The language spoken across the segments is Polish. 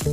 Czyli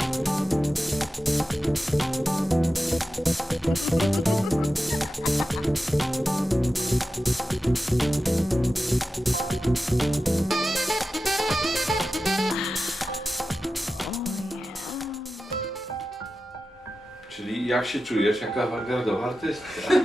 jak się czujesz jako awangardowa artystka?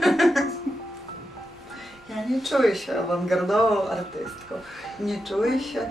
Ja nie czuję się awangardową artystką. Nie czuję się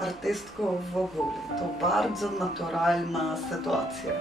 artystką w ogóle. To bardzo naturalna sytuacja.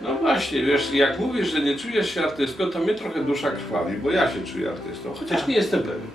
No właśnie, wiesz, jak mówisz, że nie czujesz się artystką, to mnie trochę dusza krwawi, bo ja się czuję artystą, chociaż nie jestem pewien.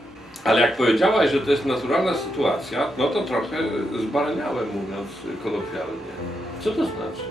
Ale jak powiedziałaś, że to jest naturalna sytuacja, no to trochę zbaraniałem, mówiąc kolokwialnie. Co to znaczy?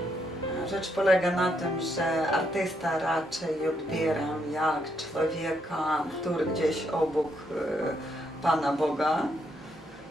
Rzecz polega na tym, że artysta raczej odbieram jak człowieka, który gdzieś obok e, Pana Boga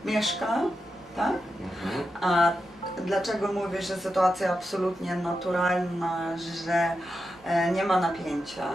mieszka, tak? A dlaczego mówię, że sytuacja absolutnie naturalna, że e, nie ma napięcia,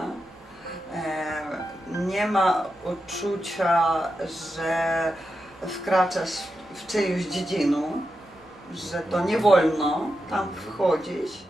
e, nie ma uczucia, że wkraczasz w czyjąś dziedzinę, że to nie wolno tam wchodzić.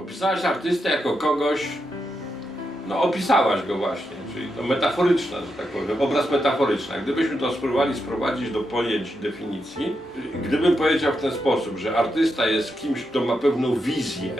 Opisałaś artystę jako kogoś, no opisałaś go właśnie, czyli to metaforyczne, że tak powiem, obraz metaforyczny. Gdybyśmy to spróbowali sprowadzić do pojęć i definicji, gdybym powiedział w ten sposób, że artysta jest kimś, kto ma pewną wizję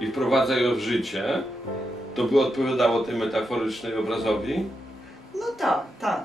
i wprowadza ją w życie, to by odpowiadało tym metaforycznej obrazowi? No tak, tak.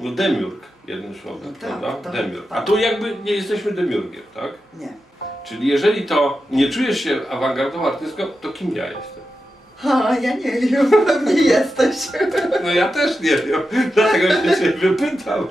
No demiurg, jednym słowem, No tak, prawda? tak, demiurg. A tak. tu jakby nie jesteśmy demiurgiem, tak? Nie. Czyli jeżeli to nie czujesz się awangardową artystką, to kim ja jestem? Ha, ja nie wiem, pewnie jesteś. No ja też nie wiem, dlatego się cię wypytał.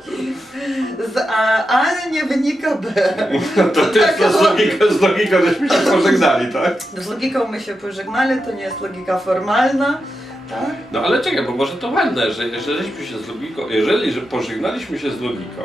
Z A, ale nie wynika B. To też to z logiką, z logiką żeśmy się pożegnali, tak? Z logiką my się pożegnali, to nie jest logika formalna, tak? No ale czekaj, bo może to ważne, że jeżeli się z logiką, jeżeli że pożegnaliśmy się z logiką,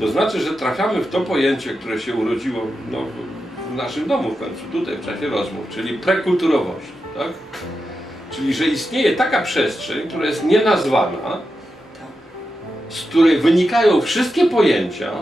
to znaczy, że trafiamy w to pojęcie, które się urodziło no, naszym domu w końcu, tutaj w czasie rozmów, czyli prekulturowość, tak? Czyli, że istnieje taka przestrzeń, która jest nienazwana, z której wynikają wszystkie pojęcia,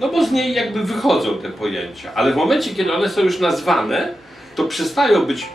no bo z niej jakby wychodzą te pojęcia, ale w momencie, kiedy one są już nazwane, to przestają być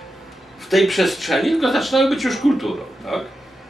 w tej przestrzeni, tylko zaczynają być już kulturą, tak?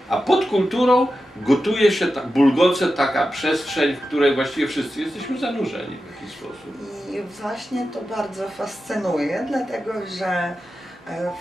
A pod kulturą gotuje się, ta, bulgoce taka przestrzeń, w której właściwie wszyscy jesteśmy zanurzeni w jakiś sposób. I właśnie to bardzo fascynuje, dlatego że e,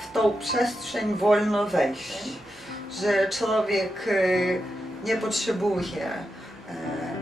w tą przestrzeń wolno wejść, że człowiek e, nie potrzebuje e,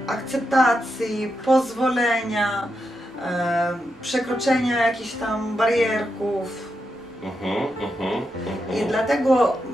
akceptacji, pozwolenia, przekroczenia jakichś tam barierków. Mhm, mhm, I mhm. dlatego mm, mm,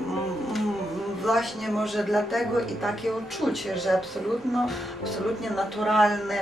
właśnie może dlatego i takie uczucie, że absolutno, absolutnie naturalny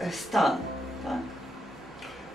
e, stan. Tak?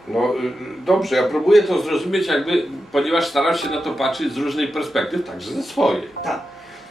No y, dobrze, ja próbuję to zrozumieć jakby, ponieważ staram się na to patrzeć z różnej perspektyw, także ze swojej. Tak.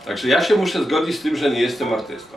Także ja się muszę zgodzić z tym, że nie jestem artystą.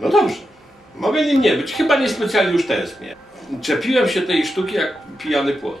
No dobrze, mogę nim nie być, chyba niespecjalnie już tęsknię. Czepiłem się tej sztuki jak pijany płot.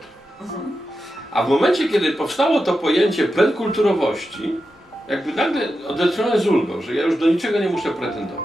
A w momencie, kiedy powstało to pojęcie prekulturowości, jakby nagle odetchnąłem z ulgą, że ja już do niczego nie muszę pretendować.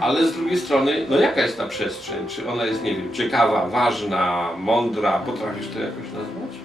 Ale z drugiej strony, no jaka jest ta przestrzeń? Czy ona jest, nie wiem, ciekawa, ważna, mądra? Potrafisz to jakoś nazwać?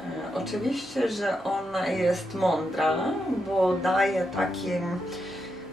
E, Oczywiście, że ona jest mądra, bo daje takie,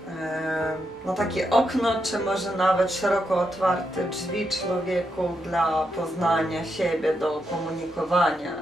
e, no takie okno, czy może nawet szeroko otwarte drzwi człowieku dla poznania siebie, do komunikowania.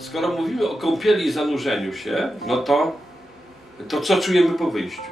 Skoro mówimy o kąpieli i zanurzeniu się, no to, to co czujemy po wyjściu?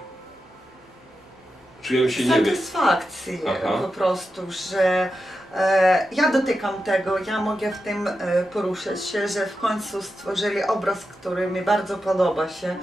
Czujemy się, nie Satysfakcję Aha. po prostu, że e, ja dotykam tego, ja mogę w tym e, poruszać się, że w końcu stworzyli obraz, który mi bardzo podoba się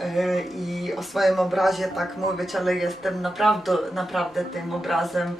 e, i o swoim obrazie tak mówić, ale jestem naprawdę, naprawdę tym obrazem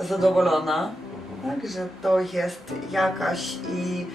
zadowolona. Tak, że to jest jakaś i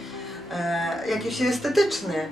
jakiś estetyczny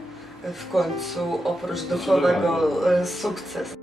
w końcu oprócz duchowego e, sukces.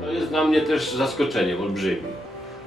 to jest dla mnie też zaskoczeniem olbrzymim.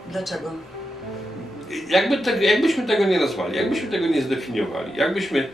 Dlaczego? Jakby te, jakbyśmy tego nie nazwali, jakbyśmy tego nie zdefiniowali, jakbyśmy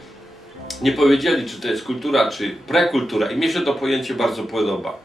nie powiedzieli, czy to jest kultura, czy prekultura, i mnie się to pojęcie bardzo podoba.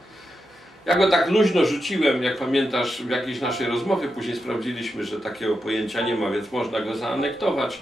Ja go tak luźno rzuciłem, jak pamiętasz, w jakiejś naszej rozmowie. Później sprawdziliśmy, że takiego pojęcia nie ma, więc można go zaanektować.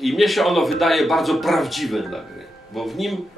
I mnie się ono wydaje bardzo prawdziwe dla gry, bo w nim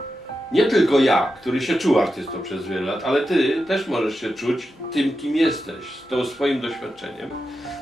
nie tylko ja, który się czuł artystą przez wiele lat, ale ty też możesz się czuć tym, kim jesteś, z tą swoim doświadczeniem.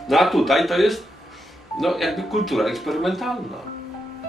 No a tutaj to jest no, jakby kultura eksperymentalna.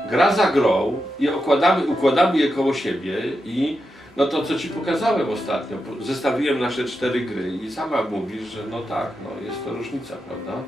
Gra za grą i okładamy, układamy je koło siebie i no to, co Ci pokazałem ostatnio, zestawiłem nasze cztery gry i sama mówisz, że no tak, no jest to różnica, prawda?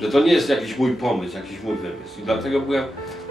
Że to nie jest jakiś mój pomysł, jakiś mój wymysł. I dlatego byłem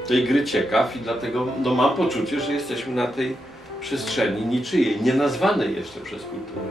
tej gry ciekaw i dlatego no, mam poczucie, że jesteśmy na tej przestrzeni niczyjej, nie nazwanej jeszcze przez kulturę.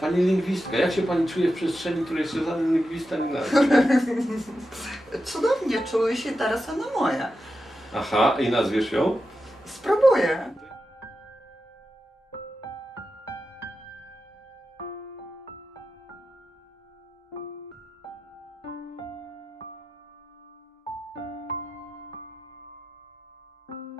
Pani lingwistka, jak się Pani czuje w przestrzeni, której jeszcze żaden lingwista nie nazwał? Cudownie czuję się, teraz ona moja. Aha, i nazwiesz ją? Spróbuję.